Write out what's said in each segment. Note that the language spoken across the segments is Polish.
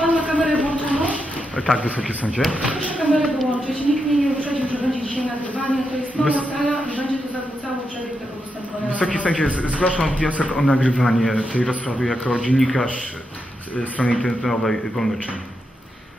Pan ma kamerę włączoną? Tak, wysoki sądzie. Proszę kamerę wyłączyć. Nikt mnie nie uprzedził, że będzie dzisiaj nagrywanie. To jest mała Wys... sala i będzie to zakłócało przebieg tego postępowania. Wysoki sądzie, zgłaszam wniosek o nagrywanie tej rozprawy jako dziennikarz e, strony internetowej Wolny Czyn.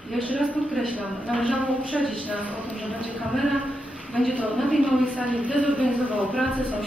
Ja jeszcze raz podkreślam, należało uprzedzić nas o tym, że będzie kamera. Będzie to na tej małej sali dezorganizowało pracę, są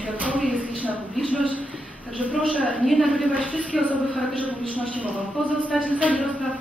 Także proszę nie nagrywać, wszystkie osoby w charakterze publiczności mogą pozostać na sali rozpraw.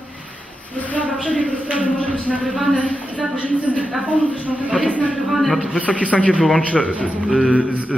Rozprawa, przebieg rozprawy może być nagrywany za pośrednictwem dyktafonu, zresztą chyba jest nagrywany. No to Wysoki Sądzie wyłączę, y,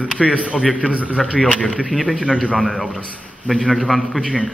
y, tu jest obiektyw, zakryje obiektyw i nie będzie nagrywany obraz. Będzie nagrywany tylko dźwięk.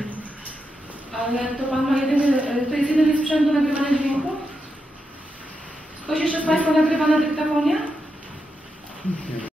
Ale to pan ma jedyny, to jest jedyny sprzęt do nagrywania dźwięku? Ktoś jeszcze z Państwa nagrywa na dyktafonie?